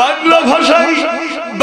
বাংলা ভাষায়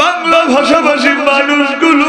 বাংলা ভাষাভাষী মানুষগুলো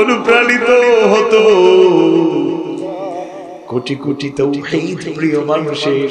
অনুপ্রাণিত হতো। কোটি কোটি তৌহিদ প্রিয় মানুষের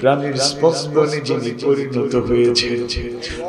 প্রাণের স্পন্দনে যিনি পরিণত হয়েছে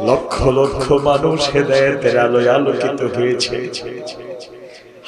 লক্ষ লক্ষ মানুষ হেদায়েতের আলোয় আলোকিত হয়েছে।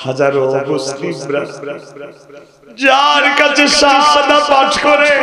হাজারো মুসলিমরা যার কাছে শাহাদা পাঠ করে,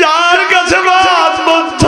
যার কাছে বাদ মধ্য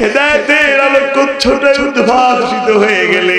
হেদায়েতের আলো কচ্ছটায় উদ্ভাসিত হয়ে গেলে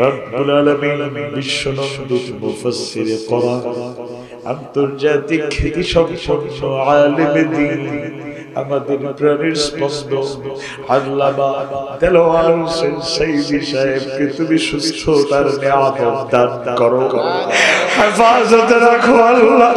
রব্বুল আলামিন বিশ্বনন্দিত মুফাসসির কোরআন আন্তর্জাতিক খ্যাতি সম্পন্ন আলেম দ্বীন আমাদের প্রাণের আল্লামা দেলোয়ার হোসেন সাইদি সাহেবকে তুমি সুস্থতার নিয়ামত দান করো। হেফাজত রাখো আল্লাহ।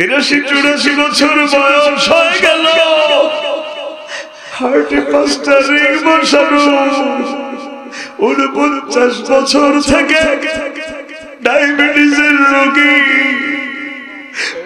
তিরাশি চুরাশি বছর বয়স হয়ে গেল। বছর থেকে ডায়াবেটিসের রোগী।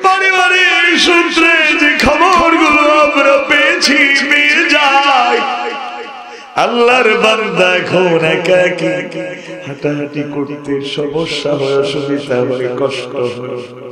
পারিবারিক সূত্রে আল্লাহর বান্দা এখন একা একা হাঁটাহাঁটি করতে সমস্যা হয়, অসুবিধা হয়, কষ্ট হয়।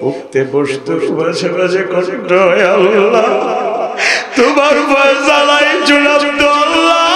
উঠতে, বসতে, মাঝে মাঝে কষ্ট হয়, আল্লাহ। তোমার জ্বালাই চূড়ান্ত আল্লাহ।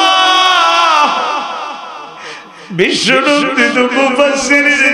বিশ্বনন্দিত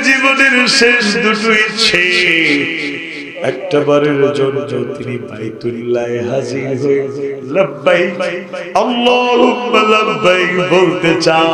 জীবনের শেষ দুটো ইচ্ছে। একটা বারের জন্য তিনি বাইতুল্লাহ হাজির হয়ে লাব্বাইক, আল্লাহুম্মা লাব্বাইক বলতে চান।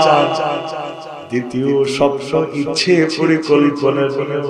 দ্বিতীয় স্বপ্ন ইচ্ছে পরিকল্পনা নিয়ে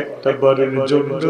একটা বারের জন্য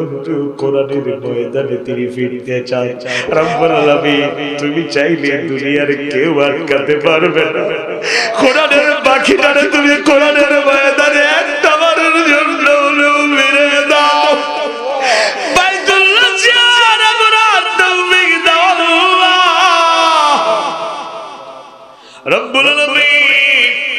কোরআনের ময়দানে তিনি ফিরতে চান। রব্বুল আলামিন, তুমি চাইলে দুনিয়ার কেউ আটকাতে পারবে না। কোরআনের পাখিটারে তুমি কোরআনের ময়দানে একটা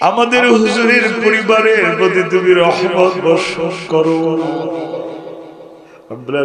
আমাদের হুজুরের পরিবারের প্রতি তুমি রহমত বর্ষণ করো। রব্বুল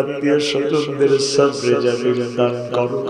আত্মীয় স্বজনদের সবরে জামিল দান করো।